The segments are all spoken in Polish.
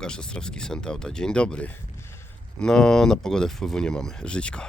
Łukasz Ostrowski, Sentauta. Dzień dobry. No, na pogodę wpływu nie mamy. Żyćko.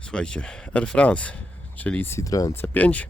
Słuchajcie, Air France, czyli Citroën C5,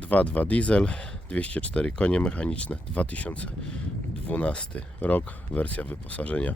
2.2 diesel, 204 konie mechaniczne, 2012 rok, wersja wyposażenia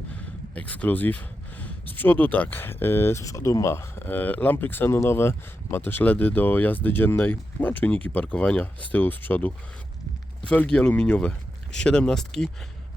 Exclusive. Z przodu tak, yy, z przodu ma yy, lampy ksenonowe, ma też LEDy do jazdy dziennej, ma czujniki parkowania z tyłu, z przodu, felgi aluminiowe 17,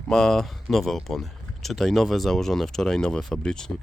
ma nowe opony. Czytaj nowe, założone wczoraj, nowe fabrycznie,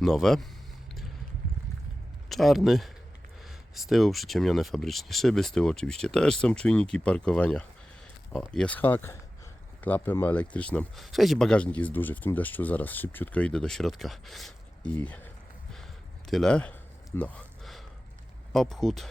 nowe. Czarny, z tyłu przyciemnione fabrycznie szyby, z tyłu oczywiście też są czujniki parkowania. O, jest hak, klapę ma elektryczną. Słuchajcie, bagażnik jest duży, w tym deszczu zaraz szybciutko idę do środka i tyle. No. Obchód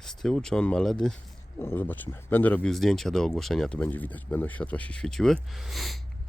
z tyłu, czy on ma LEDy? No, zobaczymy. Będę robił zdjęcia do ogłoszenia, to będzie widać. Będą światła się świeciły.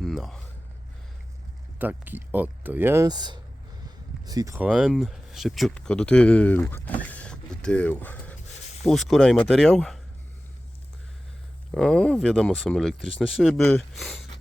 No. Taki oto jest. Citroën. Szybciutko do tyłu. Do tyłu. Półskóra i materiał. O, wiadomo, są elektryczne szyby.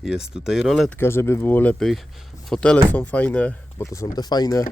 Jest tutaj roletka, żeby było lepiej. Fotele są fajne, bo to są te fajne.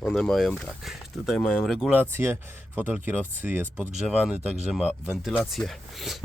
One mają tak, tutaj mają regulację. Fotel kierowcy jest podgrzewany, także ma wentylację.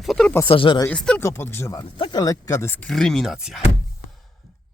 Fotel pasażera jest tylko podgrzewany. Taka lekka dyskryminacja.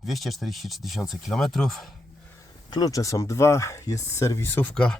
243 tysiące kilometrów. Klucze są dwa, jest serwisówka.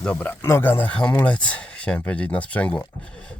Dobra, noga na hamulec. Chciałem powiedzieć na sprzęgło.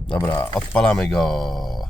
Dobra, odpalamy go.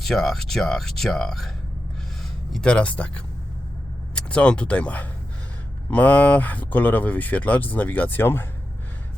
Ciach, ciach, ciach. I teraz tak. Co on tutaj ma? Ma kolorowy wyświetlacz z nawigacją.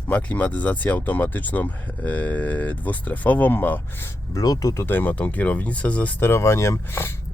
Ma klimatyzację automatyczną yy, dwustrefową. Ma Bluetooth. Tutaj ma tą kierownicę ze sterowaniem.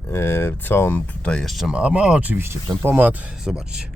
Yy, co on tutaj jeszcze ma? Ma oczywiście tempomat. Zobaczcie.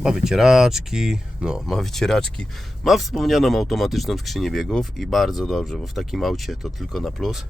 Ma wycieraczki, no, ma wycieraczki. Ma wspomnianą automatyczną skrzynię biegów i bardzo dobrze, bo w takim aucie to tylko na plus.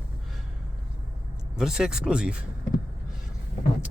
Wersja ekskluzyw.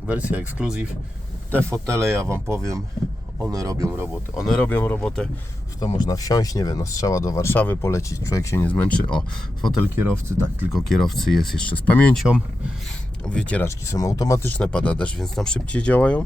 Wersja ekskluzyw. Te fotele, ja Wam powiem, one robią robotę. One robią robotę, w to można wsiąść, nie wiem, na strzała do Warszawy polecić, człowiek się nie zmęczy. O, fotel kierowcy, tak, tylko kierowcy jest jeszcze z pamięcią. Wycieraczki są automatyczne, pada deszcz, więc tam szybciej działają.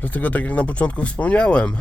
Dlatego, tak jak na początku wspomniałem,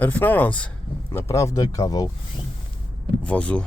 Air France naprawdę kawał wozu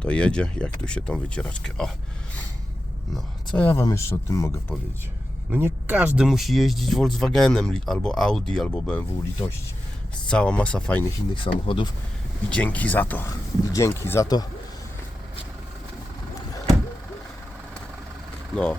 to jedzie, jak tu się tą wycieraczkę. O, no, co ja Wam jeszcze o tym mogę powiedzieć? No nie każdy musi jeździć Volkswagenem albo Audi, albo BMW litości. Jest cała masa fajnych innych samochodów i dzięki za to. I dzięki za to. No,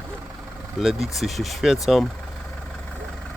LEDiksy się świecą,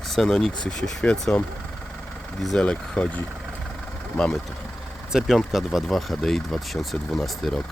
Xenoniksy się świecą, dieselek chodzi. Mamy to. C5 2.2 HDI 2012 rok.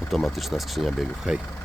Automatyczna skrzynia biegów. Hej.